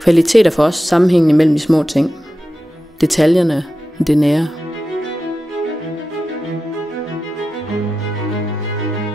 Kvalitet er for os sammenhængen mellem de små ting. Detaljerne, det nære.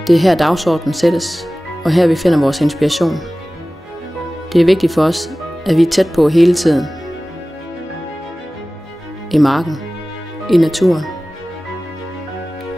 Det er her dagsordenen sættes, og her vi finder vores inspiration. Det er vigtigt for os, at vi er tæt på hele tiden. I marken, i naturen,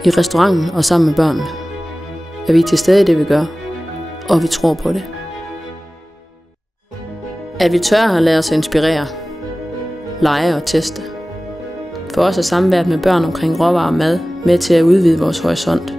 i restauranten og sammen med børnene. At vi er til stede i det, vi gør, og vi tror på det. At vi tør at lade os inspirere, lege og teste. For os er samværet med børn omkring råvarer og mad med til at udvide vores horisont,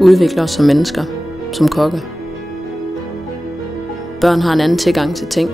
udvikle os som mennesker, som kokke. Børn har en anden tilgang til ting,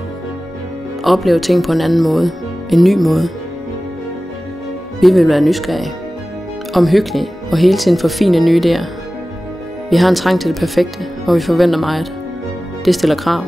opleve ting på en anden måde, en ny måde. Vi vil være nysgerrige, omhyggelige og hele tiden forfine nye idéer. Vi har en trang til det perfekte, og vi forventer meget. Det stiller krav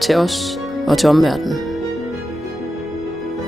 til os og til omverdenen.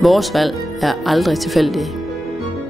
Vores valg er aldrig tilfældige.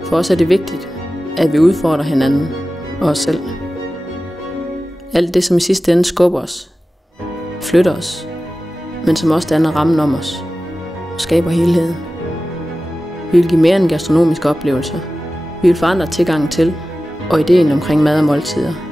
For os er det vigtigt, at vi udfordrer hinanden og os selv. Alt det, som i sidste ende skubber os, flytter os, men som også danner rammen om os og skaber helheden. Vi vil give mere end gastronomiske oplevelser. Vi vil forandre tilgangen til og ideen omkring mad og måltider –